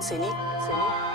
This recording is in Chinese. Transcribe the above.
signi signi